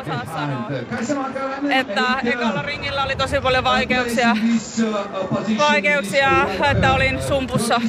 osaa sanoa. Että ekalla ringillä oli tosi paljon vaikeuksia, vaikeuksia että olin sumpussa,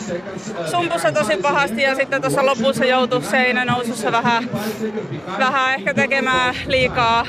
sumpussa tosi pahasti ja sitten tuossa lopussa joutui seinä nousussa vähän, vähän ehkä tekemään liikaa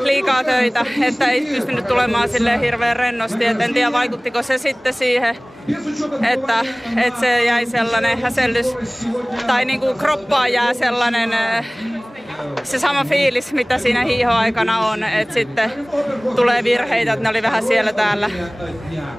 liikaa töitä, että ei pystynyt tulemaan sille hirveän rennosti. Et en tiedä vaikuttiko se sitten siihen, että, että se jäi sellainen häsellys tai niin kuin kroppaan jää sellainen se sama fiilis, mitä siinä hiihoaikana on, että sitten tulee virheitä, että ne oli vähän siellä täällä,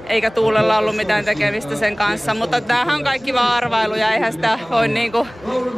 eikä tuulella ollut mitään tekemistä sen kanssa. Mutta tämähän on kaikki vaan arvailuja, eihän sitä voi niinku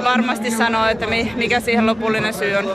varmasti sanoa, että mikä siihen lopullinen syy on.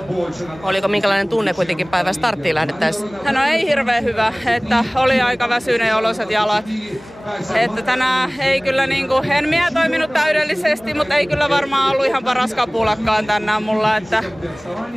Oliko minkälainen tunne kuitenkin päivän starttiin lähdettäessä? No ei hirveän hyvä, että oli aika väsyneet oloset jalat. Että tänään ei kyllä niinku, en minä toiminut täydellisesti, mutta ei kyllä varmaan ollut ihan paras kapulakkaan tänään mulla, että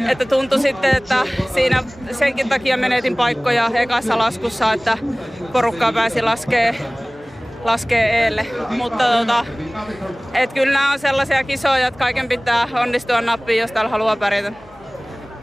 että tuntui sitten, että siinä senkin takia menetin paikkoja ekassa laskussa, että porukkaa pääsi laskee, laskee eelle. Mutta tota, et kyllä nämä on sellaisia kisoja, että kaiken pitää onnistua nappiin, jos täällä haluaa pärjätä.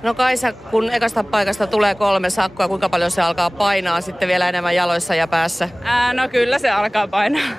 No Kaisa, kun ekasta paikasta tulee kolme sakkoa, kuinka paljon se alkaa painaa sitten vielä enemmän jaloissa ja päässä? Ää, no kyllä se alkaa painaa.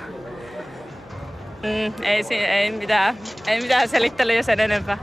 Mm, ei, ei, mitään, ei mitään selittelyä sen enempää.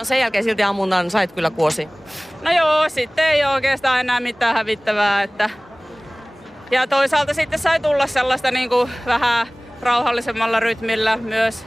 No sen jälkeen silti ammunnan sait kyllä kuosi. No joo, sitten ei oikeastaan enää mitään hävittävää. Että... Ja toisaalta sitten sai tulla sellaista niin kuin vähän rauhallisemmalla rytmillä myös,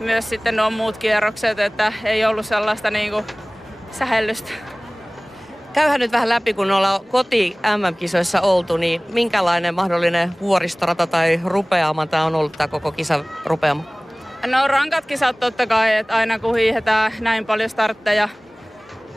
myös sitten nuo muut kierrokset, että ei ollut sellaista niin kuin sähellystä. Käyhän nyt vähän läpi, kun ollaan koti MM-kisoissa oltu, niin minkälainen mahdollinen vuoristorata tai rupeama tämä on ollut tämä koko kisa rupeama? No rankat kisat totta kai, että aina kun hiihetään näin paljon startteja,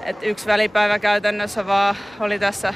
että yksi välipäivä käytännössä vaan oli tässä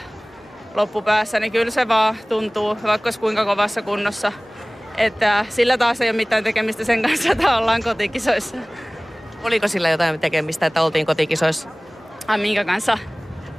loppupäässä, niin kyllä se vaan tuntuu, vaikka olisi kuinka kovassa kunnossa. Että sillä taas ei ole mitään tekemistä sen kanssa, että ollaan kotikisoissa. Oliko sillä jotain tekemistä, että oltiin kotikisoissa? Ai minkä kanssa?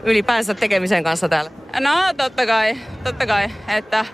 Ylipäänsä tekemisen kanssa täällä? No totta kai, totta kai, että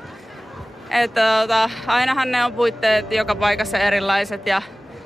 että tota, ainahan ne on puitteet joka paikassa erilaiset ja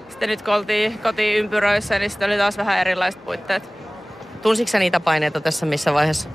sitten nyt kun oltiin kotiympyröissä, niin sitten oli taas vähän erilaiset puitteet. Tunsitko niitä paineita tässä missä vaiheessa?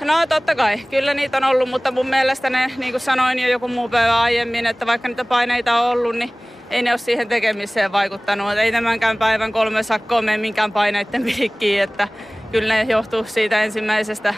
No totta kai, kyllä niitä on ollut, mutta mun mielestä ne, niin kuin sanoin jo joku muu päivä aiemmin, että vaikka niitä paineita on ollut, niin ei ne ole siihen tekemiseen vaikuttanut. Että ei tämänkään päivän kolme sakkoa mene minkään paineiden piikkiin, että kyllä ne johtuu siitä ensimmäisestä,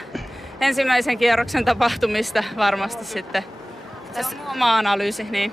ensimmäisen kierroksen tapahtumista varmasti sitten. Tässä on oma analyysi, niin.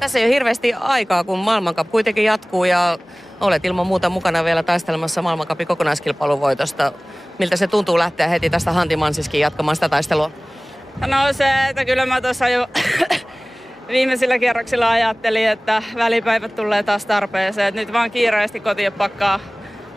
Tässä ei ole hirveästi aikaa, kun maailmankap kuitenkin jatkuu ja olet ilman muuta mukana vielä taistelemassa maailmankapin kokonaiskilpailun voitosta. Miltä se tuntuu lähteä heti tästä Hantimansiskin jatkamaan sitä taistelua? No se, että kyllä mä tuossa jo viimeisillä kierroksilla ajattelin, että välipäivät tulee taas tarpeeseen. Että nyt vaan kiireesti kotiin pakkaa,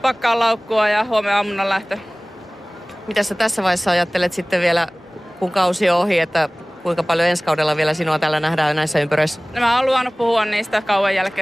pakkaa laukkua ja huomenna aamuna lähtö. Mitä sä tässä vaiheessa ajattelet sitten vielä, kun kausi on ohi, että kuinka paljon ensi kaudella vielä sinua täällä nähdään näissä ympyröissä? No mä oon luvannut puhua niistä kauan jälkeen.